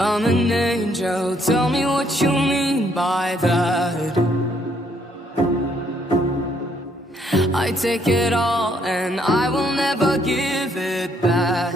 I'm an angel, tell me what you mean by that. I take it all and I will never give it back.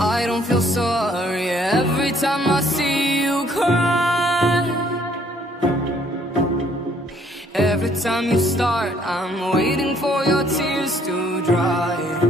I don't feel sorry every time I see you cry. Every time you start, I'm waiting for your tears to dry.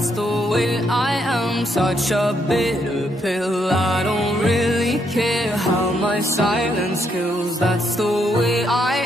That's the way I am, such a bitter pill. I don't really care how my silence kills. That's the way I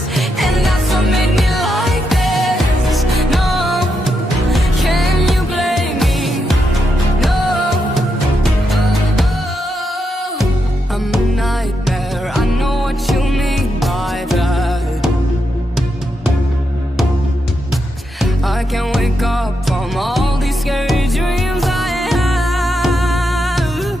I can't wake up from all these scary dreams I have.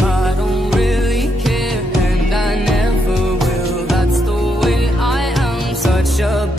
I don't really care and I never will. That's the way I am, such a